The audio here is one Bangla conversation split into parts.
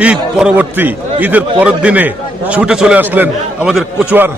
ঈদ পরবর্তী ঈদের পরের দিনে ছুটে চলে আসলেন আমাদের কচুয়ার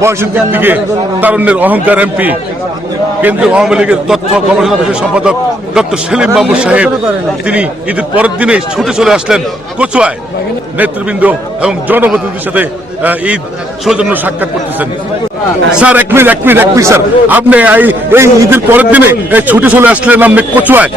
বয়সের দিক থেকে তারুণ্যের অহংকার এমপি, কেন্দ্রীয় আওয়ামী লীগের তথ্য গবেষণা সম্পাদক ডক্টর সেলিম সাহেব। তিনি ঈদের পরের দিনে ছুটে চলে আসলেন কচুয়ায়। নেতৃবৃন্দ এবং জনপ্রতিনিধির সাথে ঈদ সৌজন্য সাক্ষাৎ করতেছেন। স্যার, এক মিনিট এক মিনিট এক মিনিট, স্যার। আপনি এই ঈদের পরের দিনে ছুটে চলে আসলেন আপনি কচুয়ায়।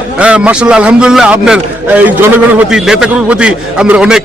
মার্শাল্লাহ আলহামদুলিল্লাহ, আপনার এই জনগণের প্রতি, নেতাকর্মীর প্রতি আমাদের অনেক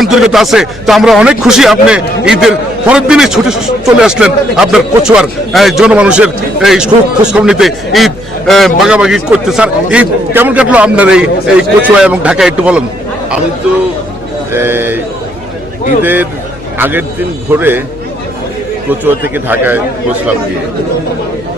আন্তরিকতা আছে। তো আমরা অনেক খুশি আপনি ঈদের পরের দিনই ছুটে চলে আসলেন আপনার কচুয়ার জনমানুষের, এই খোঁজ- খোঁজখবর নিতে ঈদ বাগাবাগি করতে। স্যার, ঈদ কেমন কাটলো আপনার এই এই কচুয়া এবং ঢাকায় একটু বলেন। আমি তো ঈদের আগের দিন ভোরে কচুয়া থেকে ঢাকায় বসলাম গিয়ে।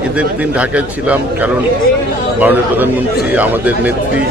ঈদের দিন ঢাকায় ছিলাম কারণ মাননীয় প্রধানমন্ত্রী, আমাদের নেত্রী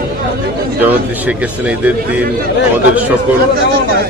জননেত্রী শেখ হাসিনা ঈদের দিন আমাদের সকল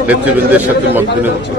নেতৃবৃন্দের সাথে মত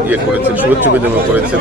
ইয়ে করেছেন, শুভেচ্ছা বিনিময় করেছেন।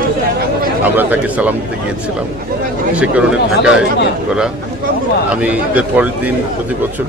আমরা তাকে সালাম দিতে গিয়েছিলাম। সে কারণে ঢাকায় করা আমি ঈদের পরের দিন প্রতি বছর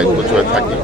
এক কচুয়ায় থাকি।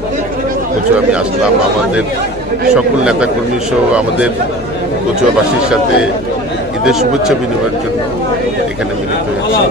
কচুয়া আমি আসলাম। আমাদের সকল নেতাকর্মী সহ আমাদের কচুয়াবাসীর সাথে ঈদের শুভেচ্ছা বিনিময়ের জন্য এখানে মিলিত হয়েছি।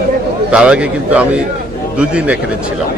তার আগে কিন্তু আমি দুই দিন এখানে ছিলাম।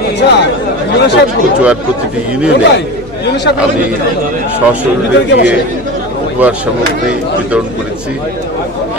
কচুয়ার প্রতিটি ইউনিয়নে আমি সশরীরে গিয়ে উপহার সামগ্রী বিতরণ করেছি।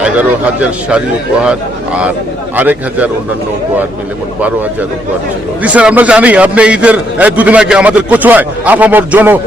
এগারো হাজার শাড়ি উপহার আর আরেক হাজার অন্যান্য উপহার মিলে মোট বারো হাজার উপহার ছিল। জি স্যার আমরা জানি আপনি ঈদের দুদিন আগে আমাদের কচুয়ায় আপামর জন আহ,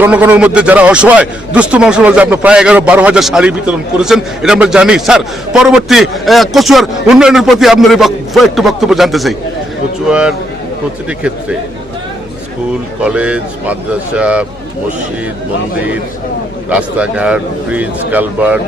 জনগণের মধ্যে যারা অসহায় দুস্থ মানুষের মধ্যে আপনি প্রায় এগারো বারো হাজার শাড়ি বিতরণ করেছেন এটা আমরা জানি। স্যার পরবর্তী আহ, কচুয়ার উন্নয়নের প্রতি আপনার একটু বক্তব্য জানতে চাই। কচুয়ার প্রতিটি ক্ষেত্রে, স্কুল, কলেজ, মাদ্রাসা, মসজিদ, মন্দির, রাস্তাঘাট, ব্রিজ, কালভার্ট,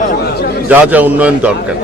যা যা উন্নয়ন দরকার।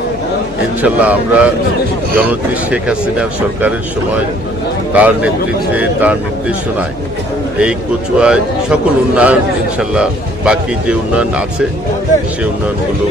ইনশাল্লাহ আমরা জননেত্রী শেখ হাসিনার সরকারের সময় তার নেতৃত্বে, তার নির্দেশনায় এই কচুয়ায় সকল উন্নয়ন ইনশাল্লাহ বাকি যে উন্নয়ন আছে, সে উন্নয়নগুলো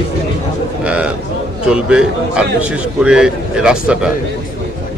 চলবে। আর বিশেষ করে রাস্তাটা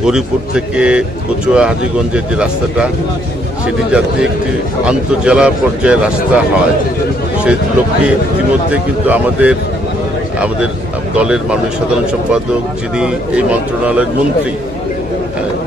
গরিপুর থেকে কচুয়া হাজিগঞ্জের যে রাস্তাটা, সেটি যাতে একটি আন্তজেলা পর্যায়ে রাস্তা হয় সেই লক্ষ্যে ইতিমধ্যে কিন্তু আমাদের আমাদের দলের মাননীয় সাধারণ সম্পাদক যিনি এই মন্ত্রণালয়ের মন্ত্রী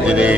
যিনি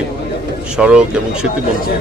সড়ক এবং সেতু মন্ত্রী,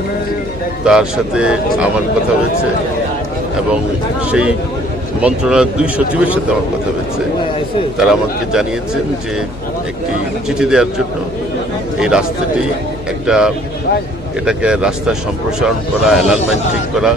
তার সাথে আমার কথা হয়েছে এবং সেই মন্ত্রণালয়ের দুই সচিবের সাথে আমার কথা হয়েছে। তারা আমাকে জানিয়েছেন যে একটি চিঠি দেওয়ার জন্য এই রাস্তাটি একটা এটাকে রাস্তা সম্প্রসারণ করা অ্যালাইনমেন্ট ঠিক করা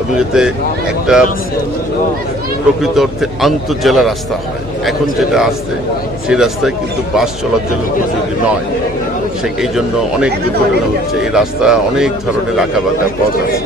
এবং এতে একটা প্রকৃত অর্থে আন্তঃজেলা রাস্তা হয়। এখন যেটা আসছে, সেই রাস্তায় কিন্তু বাস চলাচলের উপযোগী নয়। সে এই জন্য অনেক দুর্ঘটনা হচ্ছে। এই রাস্তা অনেক ধরনের আঁকা বাঁকা পথ আছে।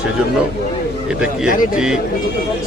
সেজন্য এটা কি একটি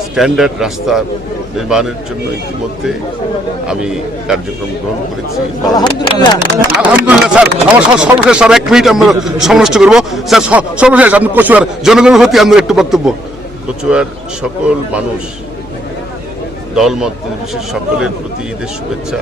স্ট্যান্ডার্ড রাস্তা নির্মাণের জন্য ইতিমধ্যে আমি কার্যক্রম গ্রহণ করেছি? আলহামদুলিল্লাহ স্যার আমার সর্বশেষ স্যার এক মিনিট আমরা সমনষ্ট করব। স্যার সর্বশেষ আপনি কচুয়ার জনগণের প্রতি আপনার একটু বক্তব্য। কচুয়ার সকল মানুষ দলমত নির্বিশেষ সকলের প্রতি ঈদের শুভেচ্ছা।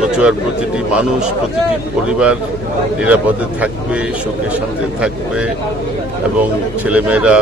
কচুয়ার প্রতিটি মানুষ, প্রতিটি পরিবার নিরাপদে থাকবে, সুখে, শান্তিতে থাকবে এবং ছেলেমেয়েরা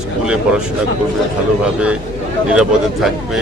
স্কুলে পড়াশোনা করবে, ভালোভাবে নিরাপদে থাকবে।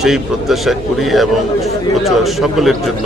সেই প্রত্যাশা করি এবং কচুয়ার সকলের জন্য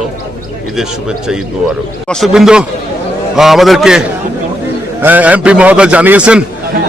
ঈদের শুভেচ্ছা, ঈদ মোবারক। দর্শকবৃন্দ আমাদেরকে এমপি মহোদয় জানিয়েছেন,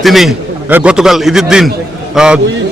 তিনি গতকাল ঈদের দিন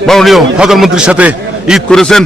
মাননীয় প্রধানমন্ত্রীর সাথে ঈদ করেছেন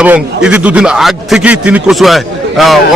এবং ঈদের দুদিন আগ থেকেই তিনি কচুয়ায়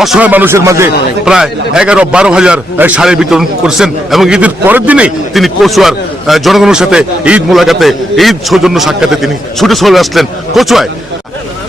অসহায় মানুষের মাঝে প্রায় এগারো বারো হাজার শাড়ি বিতরণ করেছেন এবং ঈদের পরের দিনেই তিনি কচুয়ার জনগণের সাথে ঈদ মোলাকাতে, ঈদ সৌজন্য সাক্ষাতে তিনি ছুটে চলে আসলেন কচুয়ায়।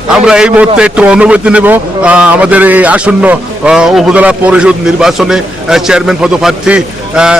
আমরা এই মুহূর্তে একটু অনুমতি নেব আমাদের এই আসন্ন উপজেলা পরিষদ নির্বাচনে চেয়ারম্যান পদপ্রার্থী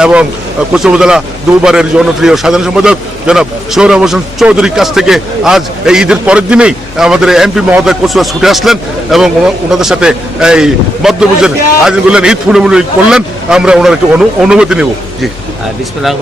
এবং কোচা উপজেলা দুবারের জনপ্রিয় সাধারণ সম্পাদক জনাব সৌরভ হোসেন চৌধুরীর কাছ থেকে আজ এই ঈদের পরের দিনেই আমাদের এমপি মহোদয় কোচুয়া ছুটে আসলেন এবং ওনাদের সাথে এই মধ্যপুজোর আয়োজন করলেন, ঈদ ফুলমুলি করলেন। আমরা ওনার একটু অনু- অনুমতি নেব। জি। বিসমুল্লাহ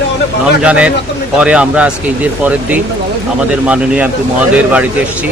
রমজানের পরে আমরা আজকে ঈদের পরের দিন আমাদের মাননীয় এমপি মহোদয়ের বাড়িতে এসেছি।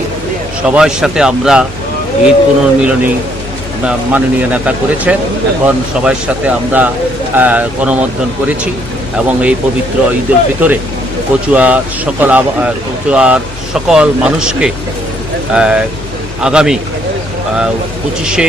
সবার সাথে আমরা ঈদ পুনর্মিলনী মাননীয় নেতা করেছেন। এখন সবার সাথে আমরা আহ, গণমর্দন করেছি এবং এই পবিত্র ঈদ উল ফিতরে কচুয়ার সকল কচুয়ার সকল মানুষকে আগামী পঁচিশে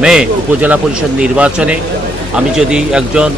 মে উপজেলা পরিষদ নির্বাচনে আমি যদি একজন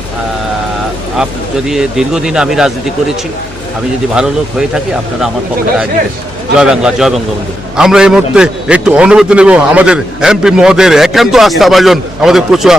আপ- যদি দীর্ঘদিন আমি রাজনীতি করেছি আমি যদি ভালো লোক হয়ে থাকি আপনারা আমার পক্ষে রায় দিবেন। জয় বাংলা জয় বঙ্গবন্ধু। আমরা এই মুহূর্তে একটু অনুমতি নেব। আমাদের এমপি মহোদয়ের একান্ত আস্থা ভাজন আমাদের কচুয়া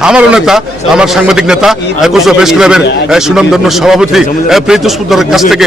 আমারও নেতা আমার সাংবাদিক নেতা কচুয়া প্রেস ক্লাবের সুনামধন্য সভাপতি আহ, প্রীত কাছ থেকে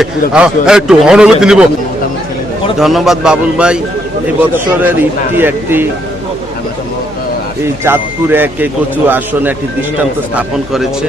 একটু অনুমতি নিব। ধন্যবাদ বাবুল ভাই। এই বৎসরের ঈদটি একটি এই চাঁদপুর এক এই কচু আসনে একটি দৃষ্টান্ত স্থাপন করেছে।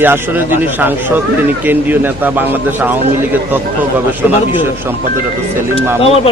এই আসনে যিনি সাংসদ তিনি কেন্দ্রীয় নেতা বাংলাদেশ আওয়ামী লীগের তথ্য গবেষণা বিষয়ক সম্পাদক ডক্টর সেলিম মাহমুদ।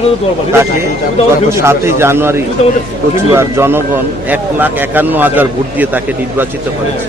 তাকে গত সাতই জানুয়ারি কচুয়ার জনগণ এক লাখ একান্ন হাজার ভোট দিয়ে তাকে নির্বাচিত করেছে।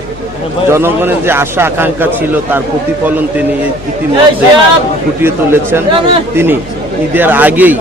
জনগণের যে আশা আকাঙ্ক্ষা ছিল তার প্রতিফলন তিনি ইতিমধ্যে ফুটিয়ে তুলেছেন। তিনি ঈদের আগেই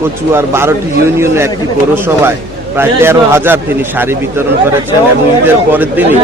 কচুয়ার বারোটি ইউনিয়নে একটি পৌরসভায় প্রায় তেরো হাজার তিনি শাড়ি বিতরণ করেছেন এবং ঈদের পরের দিনই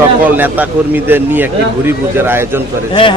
সকল নেতাকর্মীদের নিয়ে একটি ভুরি ভুজের আয়োজন করেছেন।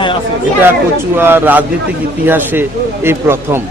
এটা কচুয়ার রাজনৈতিক ইতিহাসে এই প্রথম।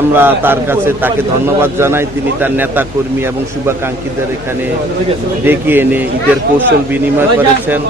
আমরা তার কাছে তাকে ধন্যবাদ জানাই। তিনি তার নেতা কর্মী এবং শুভাকাঙ্ক্ষীদের এখানে ডেকে এনে ঈদের কৌশল বিনিময় করেছেন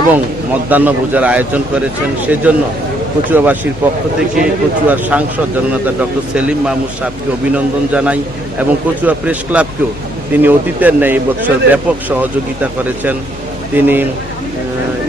এবং মধ্যাহ্ন ভোজার আয়োজন করেছেন। সেজন্য কচুয়াবাসীর পক্ষ থেকে কচুয়ার সাংসদ জননেতা ডক্টর সেলিম মাহমুদ সাহেবকে অভিনন্দন জানাই এবং কচুয়া প্রেস ক্লাবকেও তিনি অতীতের ন্যায় এবছর ব্যাপক সহযোগিতা করেছেন। তিনি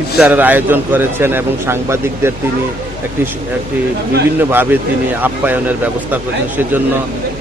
ইফতারের আয়োজন করেছেন এবং সাংবাদিকদের তিনি একটি একটি বিভিন্নভাবে তিনি আপ্যায়নের ব্যবস্থা করেছেন। সেজন্য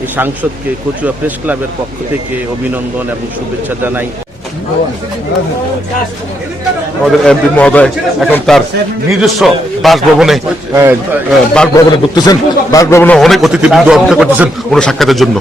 এই সাংসদকে কচুয়া প্রেস ক্লাবের পক্ষ থেকে অভিনন্দন এবং শুভেচ্ছা জানাই। আমাদের এমপি মহোদয় এখন তার নিজস্ব বাসভবনে বাসভবনে ঢুকতেছেন। বাসভবনে অনেক অতিথিবৃন্দ অপেক্ষা করতেছেন কোনো সাক্ষাতের জন্য।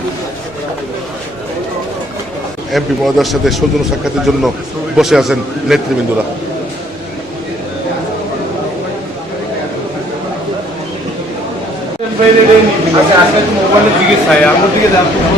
এমপি মহোদয়ের সাথে সৌজন্য সাক্ষাতের জন্য বসে আছেন নেতৃবৃন্দরা। আমাদের কুসুম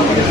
উপজেলা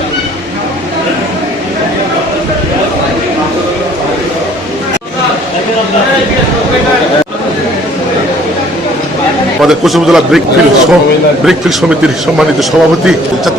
ব্রিকফিল্ড স- ব্রিকফিল্ড সমিতির সম্মানিত সভাপতি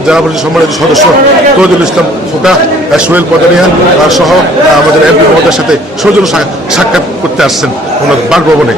জেলা পরিষদ সম্মানিত সদস্য তৈদুল ইসলাম ফুটা সোহেল পদানিয়া আর সহ আমাদের এমপি মহোদয়ের সাথে সৌজন্য সাক্ষাৎ করতে আসছেন ওনার বাসভবনে।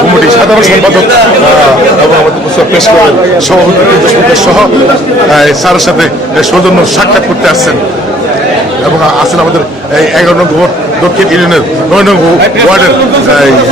আমাদের সাধারণ সম্পাদক আমাদের সহ স্যারের সাথে সৌজন্য সাক্ষাৎ করতে আসছেন এবং আছেন আমাদের এই এগারো নম্বর ওয়ার্ড দক্ষিণ ইউনিয়নের নয় নম্বর ওয়ার্ডের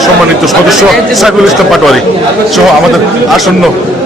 সম্মানিত সদস্য সাইফুল ইসলাম পাটোয়ারি সহ আমাদের আসন্ন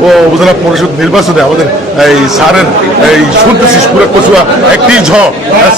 ও উপজেলা পরিষদ নির্বাচনে আমাদের এই স্যারের এই শুনতেছি পুরো কচুয়া, একটি ঝ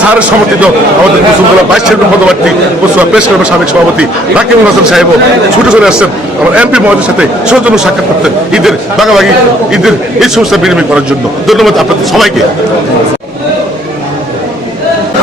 স্যারের সমর্থিত আমাদের কুসুমতলা বাইশ চেয়ারম্যান পদপ্রার্থী কচুয়া প্রেস ক্লাবের সাবেক সভাপতি রাকিবুল হাসান সাহেবও ছুটে চলে আসছেন আমার এমপি মহোদয়ের সাথে সৌজন্য সাক্ষাৎ করতে ঈদের ভাগাভাগি, ঈদের এই সমস্যা বিনিময় করার জন্য। ধন্যবাদ আপনাদের সবাইকে।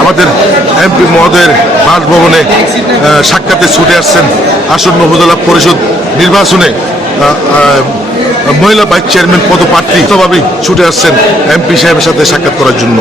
আমাদের এমপি মহোদয়ের বাসভবনে সাক্ষাতে ছুটে আসছেন আসন্ন উপজেলা পরিষদ নির্বাচনে মহিলা ভাইস চেয়ারম্যান পদপ্রার্থী ছুটে আসছেন এমপি সাহেবের সাথে সাক্ষাৎ করার জন্য।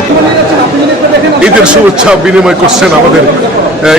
ঈদের শুভেচ্ছা বিনিময় করছেন আমাদের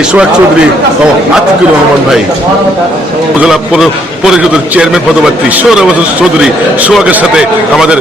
সোহাগ চৌধুরী ও আতিকুর রহমান ভাই। উপজেলা পৌর- পরিষদের চেয়ারম্যান পদপ্রার্থী সৌরভ চৌধুরী, সোহাগের সাথে আমাদের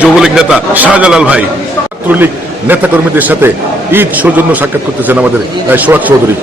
যুবলীগ নেতা শাহজালাল ভাই। ছাত্রলীগ নেতাকর্মীদের সাথে ঈদ সৌজন্য সাক্ষাৎ করতেছেন আমাদের সোহাদ চৌধুরী।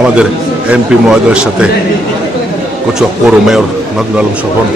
আমাদের এমপি মহোদয়ের সাথে কচুয়া পৌর মেয়র নাজমুল আলম সফন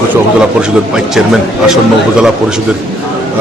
কচুয়া উপজেলা পরিষদের ভাইস চেয়ারম্যান, আসন্ন উপজেলা পরিষদের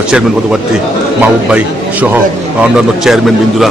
চেয়ারম্যান পদপ্রার্থী মাহবুব ভাই সহ অন্যান্য চেয়ারম্যান বিন্দুরা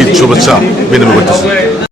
ঈদ শুভেচ্ছা বিনিময় করতেছেন।